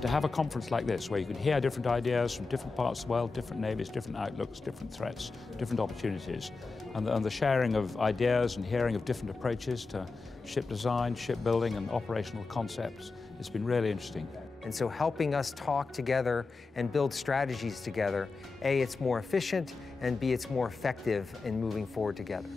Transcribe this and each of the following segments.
to have a conference like this where you can hear different ideas from different parts of the world, different navies, different outlooks, different threats, different opportunities, and the, and the sharing of ideas and hearing of different approaches to ship design, shipbuilding and operational concepts, it's been really interesting. And so helping us talk together and build strategies together, A, it's more efficient, and B, it's more effective in moving forward together.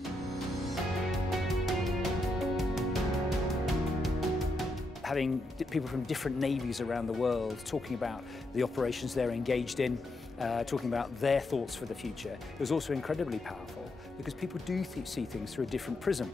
Having people from different navies around the world talking about the operations they're engaged in, uh, talking about their thoughts for the future. It was also incredibly powerful because people do th see things through a different prism.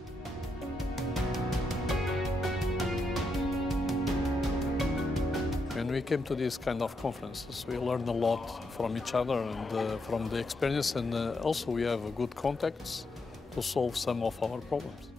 When we came to these kind of conferences, we learned a lot from each other and uh, from the experience, and uh, also we have good contacts to solve some of our problems.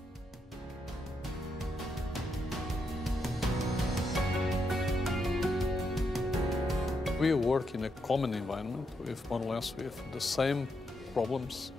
We work in a common environment with more or less with the same problems,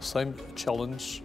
same challenge,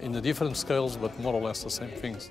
in the different scales, but more or less the same things.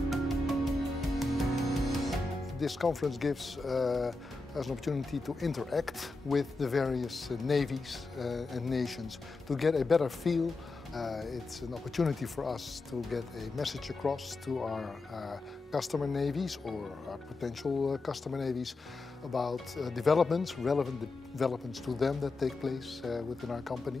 This conference gives uh, us an opportunity to interact with the various uh, navies uh, and nations to get a better feel. Uh, it's an opportunity for us to get a message across to our uh, customer navies or our potential uh, customer navies about developments, relevant developments to them that take place within our company.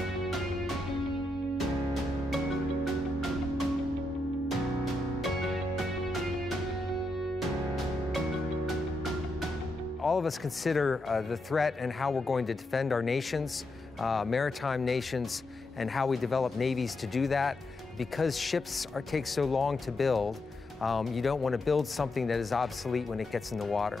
all of us consider uh, the threat and how we're going to defend our nations, uh, maritime nations, and how we develop navies to do that. Because ships are, take so long to build, um, you don't want to build something that is obsolete when it gets in the water.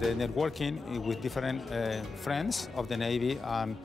The networking with different uh, friends of the Navy and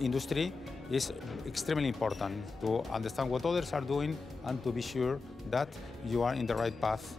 industry is extremely important to understand what others are doing and to be sure that you are in the right path